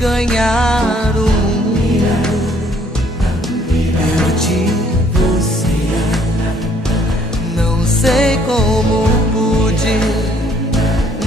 ganhar o mundo. Perdi você. Não sei como pude.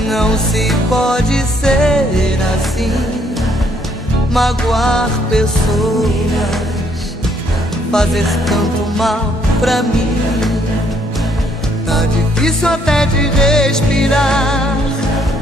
Não se pode ser assim. Magoar pessoas. Fazer tanto mal pra mim. Tá difícil até de respirar.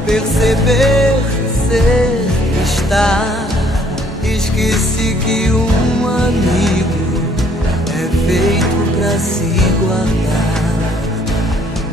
Perceber ser Esqueci que um amigo é feito pra se guardar.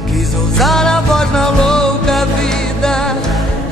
Quis ousar a voz na louca vida,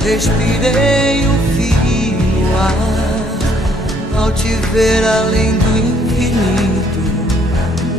respirei o fio no ar. Ao te ver além do infinito,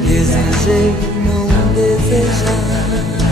desejei não desejar.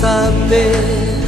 Saber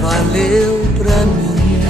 valeu pra mim.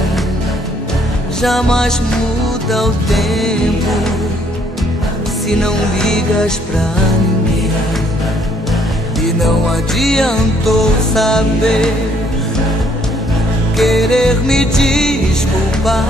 Jamais muda o tempo se não ligas pra ninguém. E não adiantou saber querer me desculpar,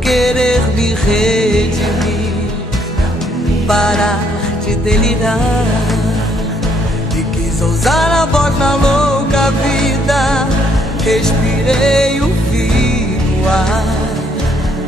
querer me redimir, parar de delirar Ousar a voz na louca vida. Respirei o fio ar.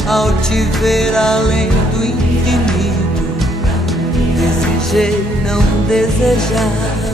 Ao te ver além do infinito Desejei não desejar